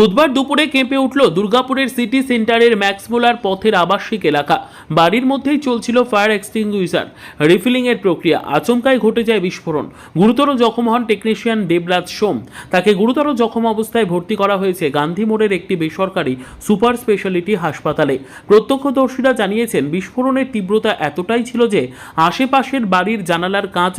বুধবার দুপুরে কেঁপে উঠল দুর্গাপুরের সিটি সেন্টারের ম্যাক্সমোলার পথের আবাসিক এলাকা। বাড়ির মধ্যেই চলছিল ফায়ার এক্সটিংগুইজার রিফিলিং এর প্রক্রিয়া আচমকায় ঘটে যায় বিস্ফোরণ। গুরুতর জখম হন টেকনিশিয়ান দেবরাজ সোম। তাকে গুরুতর জখম অবস্থায় ভর্তি করা হয়েছে গান্ধী মোড়ের একটি বেসরকারি সুপার স্পেশালিটি হাসপাতালে। প্রত্যক্ষদর্শীরা জানিয়েছেন, বিস্ফোরণের তীব্রতা এতটাই ছিল যে আশেপাশের বাড়ির জানালার কাঁচ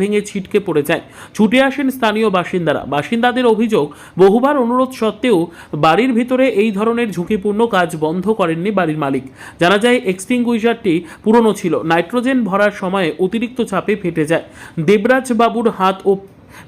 ভেঙে ছিটকে পড়ে যায়। ছুটে আসেন স্থানীয় বাসিন্দারা। বাসিন্দাদের অভিযোগ, বহুবার অনুরোধ সত্ত্বেও বাড়ির ভিতরে এই ধরনের ঝুঁকিপূর্ণ কাজ বন্ধ করেননি বাড়ির মালিক। জানা যায় এক্সটিংগুইজারটি পুরনো ছিল। নাইট্রোজেন ভরার সময়ে অতিরিক্ত চাপে ফেটে যায়। দেবরাজ বাবুর হাত ও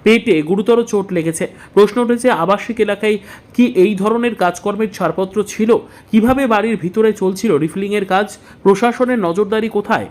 পেটে গুরুতর চোট লেগেছে। প্রশ্ন উঠেছে আবাসিক এলাকায় কি এই ধরনের কাজকর্মের ছাড়পত্র ছিল? কীভাবে বাড়ির ভিতরে চলছিল রিফিলিংয়ের কাজ? প্রশাসনের নজরদারি কোথায়?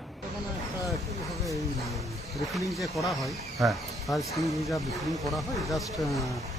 রিফিলিং যে করা হয় হ্যাঁ। ফায়ার স্টিং যা রিফিলিং করা হয় জাস্ট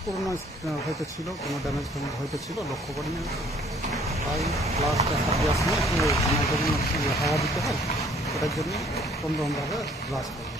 পুরোনো আহ, হয়তো ছিল কোনো ড্যামেজ ফ্যামেজ হয়তো ছিল লক্ষ্য করিনি তাই লাস্ট একটা গ্যাস নিয়ে একটু হাওয়া দিতে হয় ওটার জন্য কোনোরকমভাবে ব্লাস্ট করে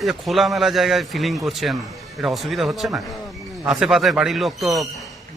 এই যে খোলামেলা জায়গায় ফিলিং করছেন এটা অসুবিধা হচ্ছে না? আশেপাশে বাড়ির লোক তো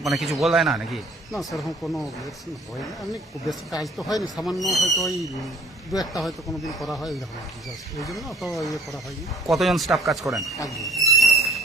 মানে কিছু বলায় না নাকি? না সেরকম কোনো ভ্যাকসিন না। এমনি খুব বেশি কাজ তো হয়নি। সামান্য হয়তো ওই দু একটা হয়তো কোনো দিন করা হয় এরকম জাস্ট এই জন্য অত ইয়ে করা হয়নি। কতজন স্টাফ কাজ করেন? আগে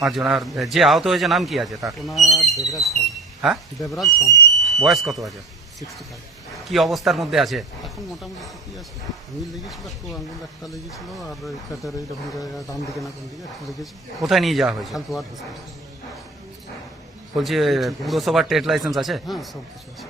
পাঁচজন। আর যে আহত হয়েছে নাম কি আছে তার? ওনার দেবরাজ সোম। হ্যাঁ? দেবরাজ সোম। বয়স কত আছে? সিক্সটি ফাইভ কি অবস্থার মধ্যে আছে? এখন মোটামুটি ঠিকই আছে। আমি লেগেছিল একটু আঙুল একটা লেগেছিল আর পেটের এইরকম জায়গায় ডান দিকে না কোন দিকে একটু লেগেছিল কোথায় নিয়ে যাওয়া হয়েছে? খালতুয়ার হসপিটাল বলছি পুরসভার ট্রেড লাইসেন্স আছে? হ্যাঁ সব কিছু আছে।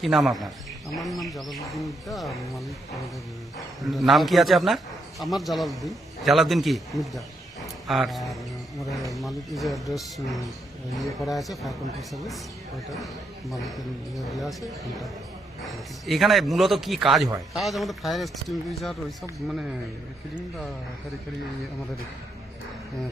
কি নাম আপনার? আমার নাম জালালউদ্দিন মির্জা মালিক আমাদের নাম কি আছে আপনার? আমার জালালউদ্দিন। জালাউদ্দিন কি? মির্জা। আর? আমাদের মালিক যে অ্যাড্রেস ইয়ে করা আছে ফায়ার কন্ট্রোল সার্ভিস ওইটা মালিকের ইয়ে দেওয়া আছে ওইটা। এখানে মূলত কি কাজ হয়? কাজ আমাদের ফায়ার এক্সটিংগুইজার ওইসব মানে রিফিলিং বা আমাদের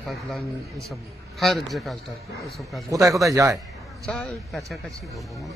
পাইপ লাইন এইসব ফায়ারের যে কাজটা আর কি ওইসব কাজ। কোথায় কোথায় যায়? চাই কাছাকাছি বর্ধমান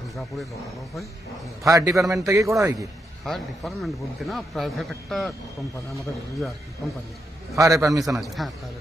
দুর্গাপুরে লোকালো হয়। ফায়ার ডিপার্টমেন্ট থেকেই করা হয় কি? ফায়ার ডিপার্টমেন্ট বলতে না প্রাইভেট একটা কোম্পানি আমাদের ইয়ে আর কি কোম্পানি ফায়ারের পারমিশন আছে? হ্যাঁ ফায়ার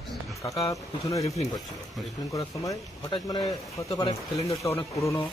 কাকা পিছনে রিফিলিং করছিল। রিফিলিং করার সময় হঠাৎ মানে হতে পারে সিলিন্ডারটা অনেক পুরনো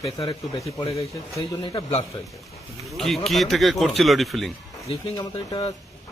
প্রেসার একটু বেশি পড়ে গেছে সেই জন্য এটা ব্লাস্ট হয়েছে। কি কি থেকে করছিল রিফিলিং? রিফিলিং আমাদের এটা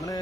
মানে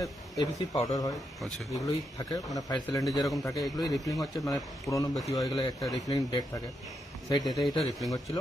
এবিসি পাউডার হয়। আচ্ছা। এগুলোই থাকে মানে ফায়ার সিলিন্ডার যেরকম থাকে এগুলোই রিফিলিং হচ্ছে মানে পুরনো বেশি হয়ে গেলে একটা রিফিলিং ডেট থাকে। সেই ডেটে এটা রিফিলিং হচ্ছিল।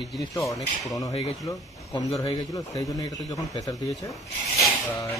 এই জিনিসটা অনেক পুরনো হয়ে গেছিল কমজোর হয়ে গেছিল সেই জন্য এটাতে যখন প্রেসার দিয়েছে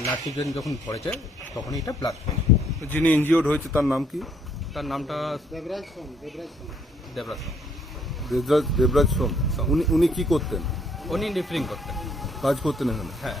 নাইট্রোজেন যখন পড়েছে তখনই এটা ব্লাস্ট হয়েছে। যিনি ইনজিওর্ড হয়েছে তার নাম কি? তার নামটা দেবরাজ সোম দেবরাজ সোম। দেবরাজ। দেবরাজ দেবরাজ সোম। সোম। উনি উনি কি করতেন? উনি রিফিলিং করতেন। কাজ করতেন এখানে? হ্যাঁ।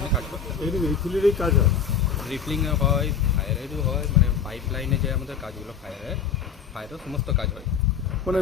উনি কাজ করতেন রিফিলেরই কাজ হয়। রিফিলিং হয় ফায়ারেরও হয় মানে পাইপ লাইনে যে আমাদের কাজগুলো ফায়ারের ফায়ারের সমস্ত কাজ হয়। মানে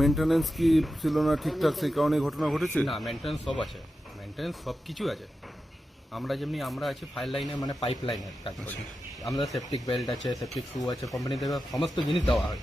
মেনটেনেন্স কি ছিল না ঠিকঠাক সেই কারণে ঘটনা ঘটেছে? না মেনটেন্স সব আছে। মেনটেন্স সব কিছু আছে। আমরা যেমনি আমরা আছি ফায়ার লাইনে মানে পাইপ লাইনের কাজ করি। আমাদের সেপটিক বেল্ট আছে সেপটিক শু আছে কোম্পানি থেকে সমস্ত জিনিস দেওয়া হয়।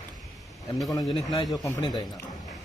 এমনি কোনো জিনিস নাই যে কোম্পানি দেয় না।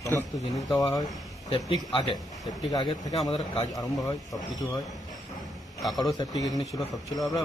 সমস্ত জিনিস দেওয়া হয়। সেপটিক আগে সেপটিক আগের থেকে আমাদের কাজ আরম্ভ হয় সব কিছু হয়। কাকারও সেপটিক এখানে ছিল সব ছিল। আমরা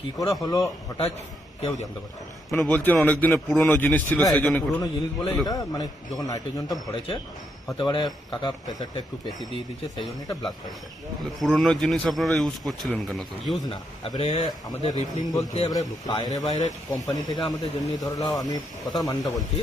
কী করে হলো হঠাৎ কেউ জানতে পারছে না। মানে বলছেন অনেক দিনে পুরনো জিনিস ছিল হ্যাঁ, সেই জন্য এটা পুরোনো জিনিস বলে এটা মানে যখন নাইট্রোজেনটা ভরেছে হতে পারে কাকা প্রেসারটা একটু বেশি দিয়ে দিচ্ছে সেই জন্য এটা ব্লাস্ট হয়েছে। পুরনো জিনিস আপনারা ইউজ করছিলেন কেন তো? ইউজ না। এবারে আমাদের রিফিলিং বলতে এবারে বাইরে বাইরে কোম্পানি থেকে আমাদের যেমনি ধরে আমি কথার মানটা বলছি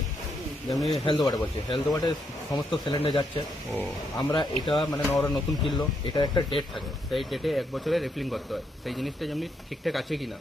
যেমনি হেলথ ওয়ার্ডে বলছি। হেলথ ওয়ার্ডে সমস্ত সিলিন্ডার যাচ্ছে। ও। আমরা এটা মানে ওরা নতুন কিনলো। এটা একটা ডেট থাকে। সেই ডেটে এক বছরে রিফিলিং করতে হয়। সেই জিনিসটা যেমনি ঠিকঠাক আছে কি না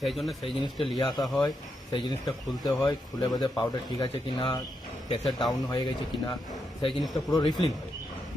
সেই জন্য সেই জিনিসটা নিয়ে আসা হয়। সেই জিনিসটা খুলতে হয়। খুলে বোধে পাউডার ঠিক আছে কি না প্রেসার ডাউন হয়ে গেছে কি না সেই জিনিসটা পুরো রিফিলিং হয়।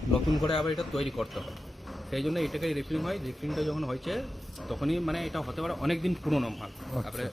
নতুন করে আবার এটা তৈরি করতে হয়। সেই জন্য এটাকে রিফিলিং হয়। রিফিলিংটা যখন হয়েছে তখনই মানে এটা হতে পারে অনেক দিন পুরোনো মাল। তারপরে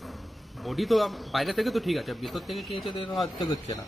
বডি তো বাইরে থেকে তো ঠিক আছে ভিতর থেকে কি হচ্ছে দেখো হাত হচ্ছে না।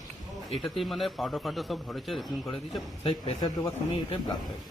এটাতেই মানে পাউডার ফাউডার সব ভরেছে রিফিলিং করে দিয়েছে সেই প্রেসার দেওয়ার সময় এটা ব্লাস্ট হয়েছে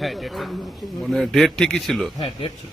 হ্যাঁ ডেট মানে ডেট ঠিকই ছিল? হ্যাঁ ডেট ছিল।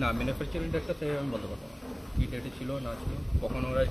না ম্যানুফ্যাকচারিং ডেটটা সেই আমি বলতে পারব না। কী ডেটে ছিল না ছিল কখন ওরা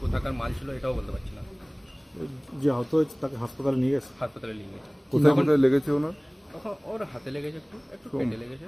কোথাকার মাল ছিল এটাও বলতে পারছি না। যে আহত হয়েছে তাকে হাসপাতালে নিয়ে গেছে? হাসপাতালে নিয়ে গেছে। কোথায় কোথায় লেগেছে ওনার? তখন ওর হাতে লেগেছে একটু একটু পেটে লেগেছে।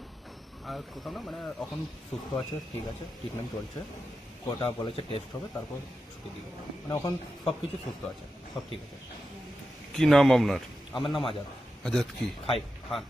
আর কোথাও না মানে এখন সুস্থ আছে ঠিক আছে ট্রিটমেন্ট চলছে। কটা বলেছে টেস্ট হবে তারপর ছুটি দিবে। মানে এখন সব কিছু সুস্থ আছে সব ঠিক আছে। কি নাম আপনার? আমার নাম আজাদ। আজাদ কি? খাই খান।